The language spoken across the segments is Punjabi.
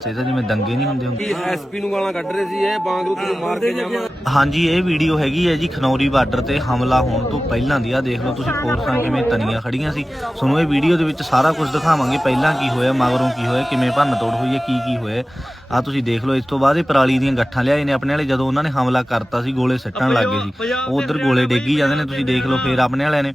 ਇਹ ਤਾਂ ਜਿਵੇਂ ਦੰਗੇ ਨਹੀਂ ਹੁੰਦੇ ਹੁੰਦੇ। ਐਸਪੀ ਨੂੰ ਗਾਲਾਂ ਕੱਢ ਰਹੇ ਸੀ ਇਹ ਬਾਂਗਰੂ ਨੂੰ ਮਾਰ ਕੇ ਜਾਵਾਂ। ਹਾਂਜੀ ਇਹ ਵੀਡੀਓ ਹੈਗੀ ਹੈ ਜੀ ਖਨੌਰੀ ਬਾਰਡਰ ਤੇ ਹਮਲਾ ਹੋਣ ਤੋਂ ਪਹਿਲਾਂ ਦੀ। ਆ ਦੇਖ ਲਓ ਤੁਸੀਂ ਫੋਰਸਾਂ ਕਿਵੇਂ ਤਨੀਆਂ ਖੜੀਆਂ ਸੀ। ਤੁਹਾਨੂੰ ਇਹ ਵੀਡੀਓ ਦੇ ਵਿੱਚ ਸਾਰਾ ਕੁਝ ਦਿਖਾਵਾਂਗੇ। ਪਹਿਲਾਂ ਕੀ ਹੋਇਆ ਮਗਰੋਂ ਕੀ ਹੋਇਆ ਕਿਵੇਂ ਭੰਨ ਤੋੜ ਹੋਈ ਹੈ ਕੀ ਕੀ ਹੋਇਆ। ਆ ਤੁਸੀਂ ਦੇਖ ਲਓ ਇਸ ਤੋਂ ਬਾਅਦ ਇਹ ਪਰਾਲੀ ਦੀਆਂ ਗੱਠਾਂ ਲਿਆਏ ਨੇ ਆਪਣੇ ਵਾਲੇ ਜਦੋਂ ਉਹਨਾਂ ਨੇ ਹਮਲਾ ਕਰਤਾ ਸੀ ਗੋਲੇ ਸੱਟਣ ਲੱਗ ਗਏ ਸੀ। ਉਹ ਉਧਰ ਗੋਲੇ ਡੇਗੀ ਜਾਂਦੇ ਨੇ ਤੁਸੀਂ ਦੇਖ ਲਓ ਫੇਰ ਆਪਣੇ ਵਾਲਿਆਂ ਨੇ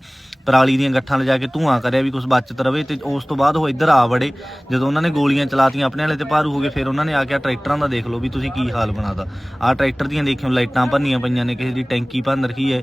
ਪਰਾਲੀ ਦੀਆਂ ਗੱਠਾਂ ਲਿਜਾ ਕੇ ਧੂਆਂ ਕਰਿਆ ਵੀ ਕੁਝ ਬਚਤ ਰਵੇ ਤੇ ਉਸ ਤੋਂ ਬਾਅਦ ਉਹ ਇੱਧਰ ਆ ਵੜੇ। ਜਦੋਂ ਉਹਨਾਂ ਨੇ ਗੋਲੀਆਂ ਚਲਾਤੀਆਂ ਆਪਣੇ ਵਾਲੇ ਤੇ ਭਾਰੂ ਹੋ ਗਏ, ਫਿਰ ਉਹਨਾਂ ਨੇ ਆ ਕੇ ਆਹ ਟਰੈਕਟਰਾਂ ਦਾ ਦੇਖ ਲਓ ਵੀ ਤੁਸੀਂ ਕੀ ਹਾਲ ਬਣਾਤਾ। ਆਹ ਟਰੈਕਟਰ ਦੀਆਂ ਦੇਖਿਓ, ਲਾਈਟਾਂ ਭੰਨੀਆਂ ਪਈਆਂ ਨੇ, ਕਿਸੇ ਦੀ ਟੈਂਕੀ ਭੰਨ ਰੱਖੀ ਹੈ,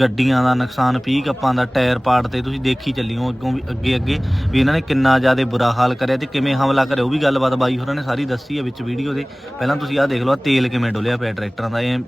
ਗੱਡੀਆਂ ਦਾ ਨੁਕਸਾਨ, ਪੀ ਕੱਪਾਂ ਦਾ ਟਾਇਰ ਪਾੜ ਤੇ ਤੁਸੀਂ ਦੇਖੀ ਚੱਲਿਓ ਅੱਗੋਂ ਵੀ, ਅੱਗੇ ਅੱਗੇ, ਵੀ ਇਹਨਾਂ ਨੇ ਕਿੰਨਾ ਜ਼ਿਆਦਾ ਬੁਰਾ ਹਾਲ ਕਰਿਆ ਤੇ ਕਿਵੇਂ ਹਮਲਾ ਕਰਿਆ, ਉਹ ਵੀ ਗੱਲਬਾਤ ਬਾਈ ਹੋਰਾਂ ਨੇ ਸਾਰੀ ਦੱਸੀ ਹੈ ਵਿੱਚ ਵੀਡੀਓ ਦੇ ਪਹਿਲਾਂ ਤੁਸੀਂ ਆਹ ਦੇਖ ਲਓ, ਆਹ ਤੇਲ ਕਿਵੇਂ ਡੁੱਲਿਆ ਪਿਆ ਟਰੈਕਟਰਾਂ ਦਾ, ਇਹ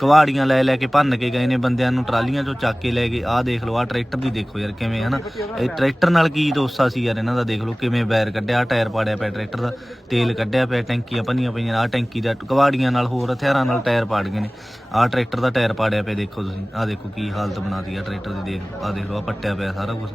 ਕਵਾੜੀਆਂ ਲੈ ਲੈ ਕੇ ਭੰਨ ਕੇ ਗਏ ਨੇ, ਬੰਦਿਆਂ ਨੂੰ ਟਰਾਲੀਆਂ ਚੋਂ ਚੱਕ ਕੇ ਲੈ ਗਏ, ਆਹ ਦੇਖ ਲਓ, ਆਹ ਟਰੈਕਟਰ ਦੀ ਦੇਖੋ। ਯਾਰ ਕਿਵੇਂ ਹਨਾ ਇਹ ਟਰੈਕਟਰ ਨਾਲ ਕੀ ਦੋਸਾ ਸੀ ਯਾਰ ਇਹਨਾਂ ਦਾ ਦੇਖ ਲਓ ਕਿਵੇਂ ਬੈਰ ਕੱਢਿਆ, ਆਹ ਟਾਇਰ ਪਾੜਿਆ ਪਿਆ ਟਰੈਕਟਰ ਦਾ, ਤੇਲ ਕੱਢਿਆ ਪਿਆ, ਟੈਂਕੀਆਂ ਭੰਨੀਆਂ ਪਈਆਂ, ਆਹ ਟੈਂਕੀ ਦਾ, ਕਵਾੜੀਆਂ ਨਾਲ ਹੋਰ ਹਥਿਆਰਾਂ ਨਾਲ ਟਾਇਰ ਪਾੜ ਗਏ ਨੇ। ਆਹ ਟਰੈਕਟਰ ਦਾ ਟਾਇਰ ਪਾੜਿਆ ਪਿਆ ਦੇਖੋ ਤੁਸੀਂ, ਆਹ ਦੇਖੋ ਕੀ ਹਾਲਤ ਬਣਾਤੀ ਆ ਟਰੈਕਟਰ ਦੀ, ਦੇਖ ਆਹ ਦੇਖ ਲਓ, ਆਹ ਪੱਟਿਆ ਪਿਆ ਸਾਰਾ ਕੁਝ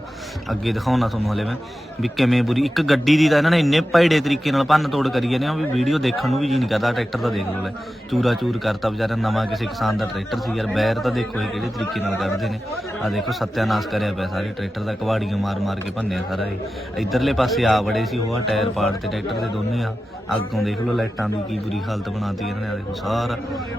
ਅੱਗੇ ਦਿਖਾਉਣਾ ਤੁਹਾਨੂੰ ਹਲੇ ਮੈਂ ਵੀ ਕਿਵੇਂ ਬੁਰੀ, ਇੱਕ ਗੱਡੀ ਦੀ ਤਾਂ ਇਹਨਾਂ ਨੇ ਇੰਨੇ ਭੈੜੇ ਤਰੀਕੇ ਨਾਲ ਭੰਨ ਤੋੜ ਕਰੀ ਜਾਂਦੇ ਆ ਵੀ ਵੀਡੀਓ ਦੇਖਣ ਨੂੰ ਵੀ ਜੀ ਨਹੀਂ ਕਰਦਾ ਟਰੈਕਟਰ ਦਾ ਦੇਖ ਲਓ ਲੈ, ਚੂਰਾ ਚੂਰ ਕਰਤਾ ਵਿਚਾਰਾ, ਨਵਾਂ ਕਿਸੇ ਕਿਸਾਨ ਦਾ ਟਰੈਕਟਰ ਸੀ ਯਾਰ, ਬੈਰ ਤਾਂ ਦੇਖੋ ਇਹ ਕਿਹੜੇ ਤਰੀਕੇ ਨਾਲ ਕੱਢਦੇ ਨੇ। ਆਹ ਦੇਖੋ ਸੱਤਿਆਨਾਸ਼ ਕਰਿਆ ਪਿਆ ਸਾਰੇ ਟਰੈਕਟਰ ਦਾ ਕਵਾੜੀਆਂ ਮਾਰ ਮਾਰ ਕੇ ਭੰਨਿਆ ਸਾਰਾ ਇਹ। ਇਧਰਲੇ ਪਾਸੇ ਆ ਵੜੇ ਸੀ ਉਹ ਆ ਟਾਇਰ ਪਾੜ ਤੇ ਟਰੈਕਟਰ ਦੇ ਦੋਨੇ ਆ। ਅੱਗੋਂ ਦੇਖ ਲਓ ਲਾਈਟਾਂ ਦੀ ਕੀ ਬੁਰੀ ਹਾਲਤ ਬਣਾਤੀ ਇਹਨਾਂ ਨੇ, ਆਹ ਦੇਖੋ ਸਾਰਾ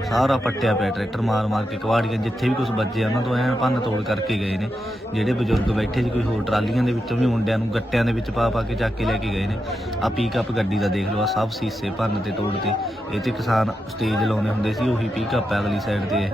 ਸਾਰਾ ਪੱਟਿਆ ਪਿਆ ਟਰੈਕਟਰ ਮਾਰ ਮਾਰ ਕੇ ਕਵਾੜੀਆਂ, ਜਿੱਥੇ ਵੀ ਕੁਝ ਵੱਜੇ ਉਹਨਾਂ ਤੋਂ ਐਨ ਭੰਨ ਤੋੜ ਕਰਕੇ ਗਏ ਨੇ। ਜਿਹੜੇ ਬਜ਼ੁਰਗ ਬੈਠੇ ਸੀ, ਕੋਈ ਹੋਰ ਟਰਾਲੀਆਂ ਦੇ ਵਿੱਚੋਂ ਵੀ ਮੁੰਡਿਆਂ ਨੂੰ ਗੱਟਿਆਂ ਦੇ ਵਿੱਚ ਪਾ ਪਾ ਕੇ ਚੱਕ ਕੇ ਲੈ ਕੇ ਗਏ ਨੇ। ਆ ਪੀਕਅਪ ਗੱਡੀ ਦਾ ਦੇਖ ਲਓ ਆ ਸਭ ਸੀਸੇ ਭੰਨ ਤੇ ਤੋੜ ਤੇ। ਇਹ ਤੇ ਕਿਸਾਨ ਸਟੇਜ ਲਾਉਂਦੇ ਹੁੰਦੇ ਸੀ, ਉਹੀ ਪੀਕਅਪ ਹੈ ਅਗਲੀ ਸਾਈਡ ਤੇ ਇਹ।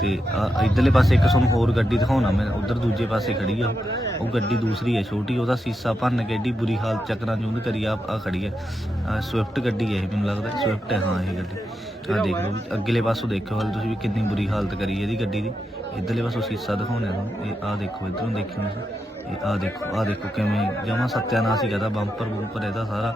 ਤੇ, ਆਹ ਇਧਰਲੇ ਪਾਸੇ ਇੱਕ ਤੁਹਾਨੂੰ ਹੋਰ ਗੱਡੀ ਦਿਖਾਉਣਾ ਮੈਂ, ਉਧਰ ਦੂਜੇ ਪਾਸੇ ਖੜੀ ਆ। ਉਹ। ਗੱਡੀ ਦੂਸਰੀ ਹੈ ਛੋਟੀ ਉਹਦਾ ਸੀਸਾ ਭੰਨ ਕੇ ਏਡੀ ਬੁਰੀ ਹਾਲਤ ਚੱਕਰਾਂ ਚੁੰਦ ਕਰੀ ਆ ਆ ਖੜੀ ਹੈ ਸਵਿਫਟ ਗੱਡੀ ਹੈ ਇਹ ਮੈਨੂੰ ਲੱਗਦਾ ਸਵਿਫਟ ਹੈ ਹਾਂ ਇਹ ਗੱਡੀ। ਆ ਦੇਖ ਲਓ ਅਗਲੇ ਪਾਸੋਂ ਦੇਖਿਓ ਹਾਲੇ ਤੁਸੀਂ ਵੀ ਕਿੰਨੀ ਬੁਰੀ ਹਾਲਤ ਕਰੀ ਇਹਦੀ ਗੱਡੀ ਦੀ। ਇਧਰਲੇ ਪਾਸੋਂ ਸੀਸਾ ਦਿਖਾਉਣਾ ਤੁਹਾਨੂੰ। ਇਹ ਆ ਦੇਖੋ ਇਧਰੋਂ ਦੇਖਿਓ ਤੁਸੀਂ। ਇਹ ਆ ਦੇਖੋ ਆ ਦੇਖੋ ਕਿਵੇਂ ਜਮਾ ਸੱਤਿਆਨਾਸ਼ ਹੀ ਕਰਦਾ ਬੰਪਰ ਬੰਪਰ ਇਹਦਾ ਸਾਰਾ।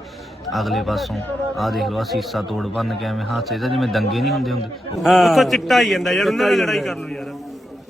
ਅਗਲੇ ਪਾਸੋਂ ਆ ਦੇਖ ਲਓ ਆ ਸੀਸਾ ਤੋੜ ਭੰਨ ਕੇ ਐਵੇਂ ਹਾਸੇ ਦਾ ਜਿਵੇਂ ਦੰਗੇ ਨਹੀਂ ਹੁੰਦੇ ਹੁੰਦੇ। ਉੱਥੋਂ ਚਿੱਟਾ ਹੀ ਜਾਂਦਾ ਯਾਰ ਉਹਨਾਂ ਨਾਲ ਲੜਾਈ ਕਰ ਲਓ ਯਾਰ।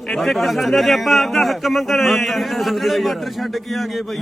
ਇੱਥੇ ਕਿਸਾਨਾਂ ਦੇ ਆਪਾਂ ਆਪਦਾ ਹੱਕ ਮੰਗਣ ਆਏ ਆ ਯਾਰ। ਬਾਰਡਰ ਛੱਡ ਕੇ ਆ ਗਏ ਬਾਈ।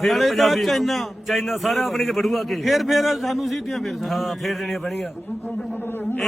ਫੇਰ ਨਾਲੇ ਤਾਂ ਚਾਈਨਾ। ਚਾਈਨਾ ਸਾਰਾ ਆਪਣੇ ਚ ਵੜੂਆ ਕੇ ਫੇਰ ਫੇਰ ਸਾਨੂੰ ਸਿੱਧੀਆਂ ਫੇਰ ਸਾਨੂੰ। ਹਾਂ ਫੇਰ ਦੇਣੀਆਂ ਪੈਣੀਆਂ।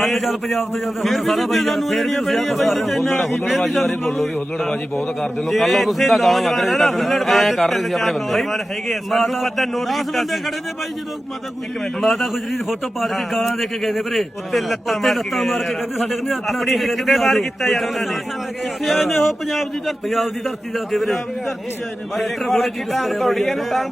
ਅੱਜ ਚੱਲ ਪੰਜਾਬ ਤੋਂ ਜਾਂਦਾ ਹੁਣ ਵੀ ਸਾਰਾ ਬਈ ਫੇਰ ਵੀ ਦੇਣੀਆਂ ਪੈਣੀਆਂ ਬਾਈ ਚਾਈਨਾ। ਆ ਗਈ ਫੇਰ ਵੀ ਸਾਨੂੰ ਬੋਲੋਗੇ ਹੁੱਲੜਬਾਜੀ ਬਹੁਤ ਕਰਦੇ ਨੇ ਜੇ ਕੱਲ ਉਹਨੂੰ ਸਿੱਧਾ ਗਾਲਾਂ ਕੱਢ ਰਹੇ ਹੁੱਲੜਬਾਜ਼ ਐ ਕਰ ਰਹੇ ਸੀ ਆਪਣੇ ਬੰਦੇ। ਹੈਗੇ ਆ ਸਾਨੂੰ ਪਤਾ ਨੋਟ 10 ਕੀਤਾ ਬੰਦੇ ਸੀ। ਖੜੇ ਨੇ ਬਾਈ ਜਦੋਂ ਮਾਤਾ ਗੁਜਰੀ ਮਾਤਾ ਗੁਜਰੀ ਦੀ ਫੋਟੋ ਪਾ ਕੇ ਗਾਲਾਂ ਦੇ ਕੇ ਗਏ ਨੇ ਵੀਰੇ। ਉੱਤੇ ਲੱਤਾਂ ਮਾਰ ਕੇ ਲੱਤਾਂ ਮਾਰ ਕੇ ਕਹਿੰਦੇ ਸਾਡੇ ਕਹਿੰਦੇ ਆਪਣਾ ਆਪਣੀ ਹਿੱਕ ਤੇ ਵਾਰ ਕੀਤਾ ਯਾਰ ਉਹਨਾਂ ਨੇ। ਨੇ ਉਹ ਪੰਜਾਬ ਦੀ ਧਰਤੀ ਪੰਜਾਬ ਦੀ ਧਰਤੀ ਦਾ ਅੱਗੇ ਵੀਰੇ। ਧਰਤੀ ਆਏ ਨੇ। ਟਰੈਕਟਰ ਫੋੜੇ ਕੀ ਕੁਛ ਕਰਿਆ ਬਈ ਟਾਂਗ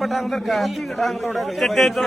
ਪਟਾਂਗ ਦਰ ਟਾਂਗ ਤੋੜਾ ਚੱਡੇ ਤੋਂ।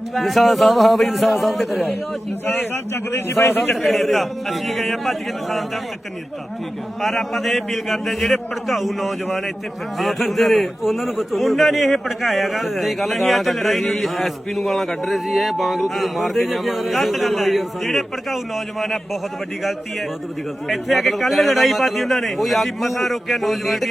ਨਿਸ਼ਾਨ ਸਾਹਿਬ ਹਾਂ ਬਈ ਨਿਸ਼ਾਨ ਸਾਹਿਬ ਤੇ ਕਰਿਆ ਨਿਸ਼ਾਨ ਸਾਹਿਬ ਚੱਕਦੇ ਸੀ ਭਾਈ ਅਸੀਂ ਚੱਕਰ ਨਹੀਂ ਦਿੱਤਾ। ਅਸੀਂ ਗਏ ਆ ਭੱਜ ਕੇ ਨਿਸ਼ਾਨ ਸਾਹਿਬ ਚੱਕਰ ਨਹੀਂ ਦਿੱਤਾ। ਪਰ ਆਪਾਂ ਤੇ ਇਹ ਅਪੀਲ ਕਰਦੇ ਆ, ਜਿਹੜੇ ਭੜਕਾਊ ਨੌਜਵਾਨ ਇੱਥੇ ਫਿਰਦੇ ਆ। ਫਿਰਦੇ ਉਹਨਾਂ ਨੂੰ ਬਚੋ ਉਹਨਾਂ ਨੇ ਇਹ ਭੜਕਾਇਆਗਾ ਗੱਲ ਨਹੀਂ ਗਾਲਾਂ ਅੱਜ ਕੱਢ ਲੜਾਈ ਰਹੇ ਨਹੀਂ ਸੀ ਐਸਪੀ ਨੂੰ ਗਾਲਾਂ ਕੱਢ ਰਹੇ ਸੀ ਇਹ ਬਾਂਗਰੂ ਨੂੰ ਮਾਰ ਕੇ ਜਾਵਾਂ ਗਲਤ ਗੱਲ ਹੈ ਜਿਹੜੇ ਭੜਕਾਊ ਨੌਜਵਾਨ ਆ ਬਹੁਤ ਵੱਡੀ ਗਲਤੀ ਹੈ। ਬਹੁਤ ਵੱਡੀ ਗਲਤੀ ਇੱਥੇ ਆ ਕੇ ਕੱਲ ਲੜਾਈ ਪਾਤੀ ਉਹਨਾਂ ਨੇ। ਕੋਈ ਅਸੀਂ ਮਸਾ ਰੋਕਿਆ ਨੌਜਵਾਨ ਲੀਡ ਦੀ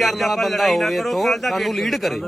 ਕਰਨ ਵਾਲਾ ਬੰਦਾ ਹੋਵੇ ਤੋਂ ਸਾਨੂੰ ਲੀਡ ਕਰੇ।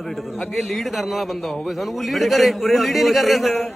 ਅੱਗੇ ਲੀਡ ਕਰਨ ਵਾਲਾ ਬੰਦਾ ਹੋਵੇ ਸਾਨੂੰ ਕੋਈ ਲੀਡ ਕਰੇ ਉਰੇ ਲੀਡ ਹੀ ਨਹੀਂ ਕਰ ਰਿਹਾ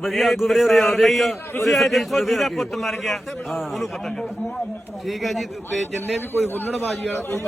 ਵਧੀਆ ਆਗੂ ਵੀਰੇ ਉਰੇ ਆਵੇ ਬਈ ਤੁਸੀਂ ਇਹ ਦੇਖੋ ਜਿਹਦਾ ਪੁੱਤ ਮਰ ਗਿਆ ਉਹਨੂੰ ਪਤਾ ਕਰੋ ਠੀਕ ਹੈ ਜੀ ਤੇ ਜਿੰਨੇ ਵੀ ਕੋਈ ਹੁੱਲੜਬਾਜੀ ਵਾਲਾ ਕੋਈ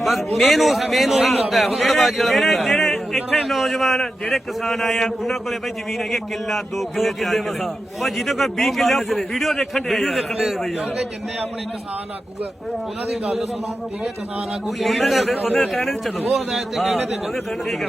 ਬਸ ਮੇਨ ਉਸ ਮੇਨ ਉਹੀ ਮੁੱਦਾ ਹੈ ਹੁੱਲੜਬਾਜੀ ਵਾਲਾ ਜਿਹੜੇ ਹੈ ਜਿਹੜੇ ਇੱਥੇ ਨੌਜਵਾਨ ਜਿਹੜੇ ਕਿਸਾਨ ਆਏ ਆ ਉਹਨਾਂ ਕੋਲੇ ਬਈ ਜ਼ਮੀਨ ਹੈਗੀ ਆ, ਕਿੱਲਾ 2 ਕਿੱਲੇ ਚਾਰ ਕਿੱਲੇ। ਉਹ ਜਿਹਦੇ ਕੋਲ 20 ਕਿੱਲੇ ਵੀਡੀਓ ਦੇਖਣ ਦੇ ਵੀਡੀਓ ਦੇਖਣ ਦੇ ਬਈ ਯਾਰ। ਕਿ ਜਿੰਨੇ ਆਪਣੇ ਕਿਸਾਨ ਆਗੂ ਆ ਉਹਨਾਂ ਦੀ ਗੱਲ ਸੁਣੋ ਠੀਕ ਹੈ ਕਿਸਾਨ ਆਗੂ ਉਹਨੇ ਉਹਨੇ ਕਹਿਣੇ ਚਲੋ। ਉਹ ਹਦਾਇਤ ਤੇ ਕਹਿੰਦੇ ਤੇ ਉਹਨੇ ਕਹਿਣੇ ਠੀਕ ਹੈ